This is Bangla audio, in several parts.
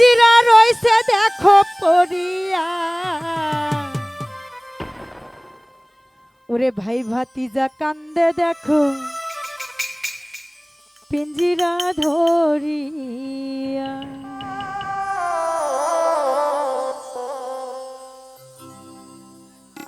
জিরা রয়েছে, দেখো পড়িয়া। ওরে ভাই ভাতিজা কান্দে দেখো, পিঞ্জিরা ধরিয়া।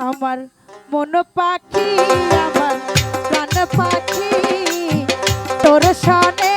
আমার মন পাখি, আমার প্রাণ পাখি, তোর সনে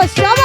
for strong.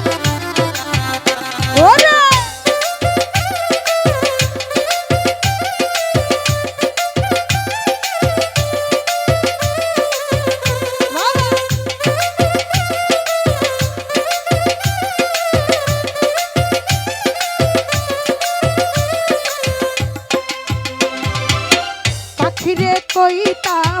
কইতাম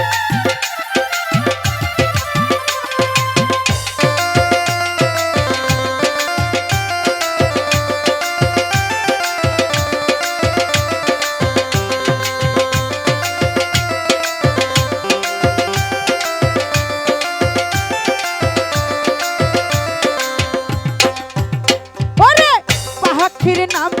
那。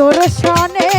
তোর সনে